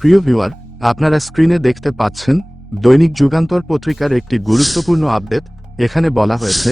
প্রিয় ভিউয়ার, আপনারা স্ক্রিনে দেখতে পাচ্ছেন, দৈনিক যুগান্তর পত্রিকার একটি গুরুত্বপূর্ণ আপডেট, এখানে বলা হয়েছে,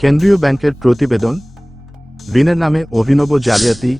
কেন্দ্রীয় ব্যাংকের প্রতিবেদন, ঋণের নামে অভিনব জালিয়াতি,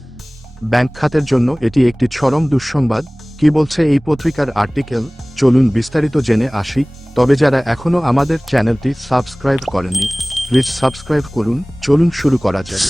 ব্যাংক খাতের জন্য এটি একটি চরম দুঃসংবাদ, কি বলছে এই পত্রিকার আর্টিকেল, চলুন বিস্তারিত জেনে আসি, তবে যারা এখনও আমাদের চ্যানেলটি সাবস্ক্রাইব করেননি, প্লিজ সাবস্ক্রাইব করুন, চলুন শুরু করা যাক।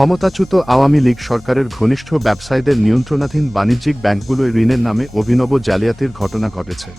ক্ষমতাচ্যুত আওয়ামী লীগ সরকারের ঘনিষ্ঠ ব্যবসায়ীদের নিয়ন্ত্রণাধীন বাণিজ্যিক ব্যাংকগুলোয় ঋণের নামে অভিনব জালিয়াতির ঘটনা ঘটেছে।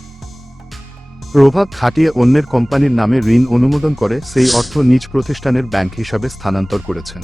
প্রভাব খাটিয়ে অন্যের কোম্পানির নামে ঋণ অনুমোদন করে সেই অর্থ নিজ প্রতিষ্ঠানের ব্যাংক হিসাবে স্থানান্তর করেছেন।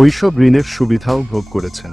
ওইসব ঋণের সুবিধাও ভোগ করেছেন।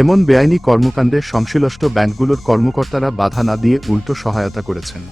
এমন বেআইনি কর্মকাণ্ডে সংশ্লিষ্ট ব্যাংকগুলোর কর্মকর্তারা বাধা না দিয়ে উল্টো সহায়তা করেছেন।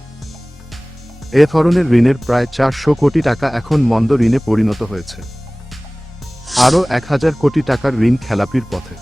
এ ধরনের ঋণের প্রায় চারশো কোটি টাকা এখন মন্দ ঋণে পরিণত হয়েছে। আরও এক হাজার কোটি টাকার ঋণ খেলাপির পথে।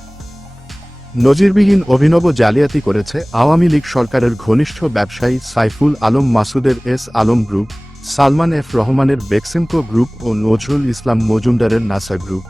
নজিরবিহীন অভিনব জালিয়াতি করেছে আওয়ামী লীগ সরকারের ঘনিষ্ঠ ব্যবসায়ী সাইফুল আলম মাসুদের S Alam group, Salman F রহমানের বেক্সিমকো গ্রুপ ও নজরুল ইসলাম মজুমদারের নাসা গ্রুপ।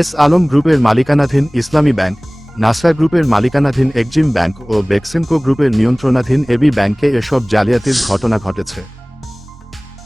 এস আলম গ্রুপের মালিকানাধীন ইসলামী ব্যাংক, নাসা গ্রুপের মালিকানাধীন এক্সিম ব্যাংক ও বেক্সিমকো গ্রুপের নিয়ন্ত্রণাধীন এবি ব্যাংকে এসব জালিয়াতির ঘটনা ঘটেছে।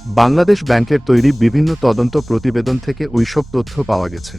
বাংলাদেশ ব্যাংকের তৈরি বিভিন্ন তদন্ত প্রতিবেদন থেকে ওইসব তথ্য পাওয়া গেছে।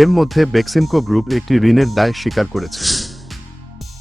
এর মধ্যে বেক্সিমকো গ্রুপ একটি ঋণের দায় স্বীকার করেছে।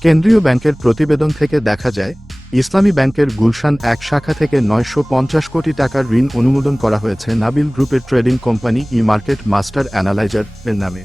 কেন্দ্রীয় ব্যাংকের প্রতিবেদন থেকে দেখা যায়, ইসলামী ব্যাংকের গুলশান এক শাখা থেকে নয়শো পঞ্চাশ কোটি টাকার ঋণ অনুমোদন করা হয়েছে নাবিল গ্রুপের trading company E market master analyser এর নামে।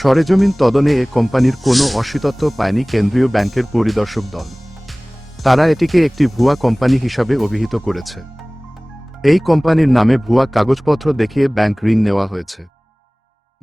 সরেজমিন তদনে এ কোম্পানির কোনো অসিতত্ব পায়নি কেন্দ্রীয় ব্যাংকের পরিদর্শক দল। তারা এটিকে একটি ভুয়া কোম্পানি হিসাবে অভিহিত করেছে। এই কোম্পানির নামে ভুয়া কাগজপত্র দেখিয়ে ব্যাংক ঋণ নেওয়া হয়েছে।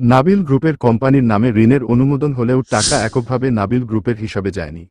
নাবিল গ্রুপের কোম্পানির নামে ঋণের অনুমোদন হলেও টাকা এককভাবে নাবিল গ্রুপের হিসাবে যায়নি।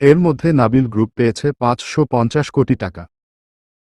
এর মধ্যে নাবিল গ্রুপ পেয়েছে পাঁচশো পঞ্চাশ কোটি টাকা।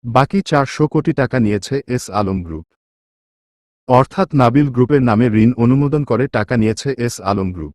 বাকি চারশো কোটি টাকা নিয়েছে এস আলম গ্রুপ। অর্থাৎ নাবিল গ্রুপের নামে ঋণ অনুমোদন করে টাকা নিয়েছে এস আলম গ্রুপ।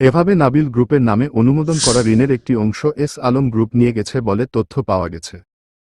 এভাবে নাবিল গ্রুপের নামে অনুমোদন করা ঋণের একটি অংশ এস আলম গ্রুপ নিয়ে গেছে বলে তথ্য পাওয়া গেছে।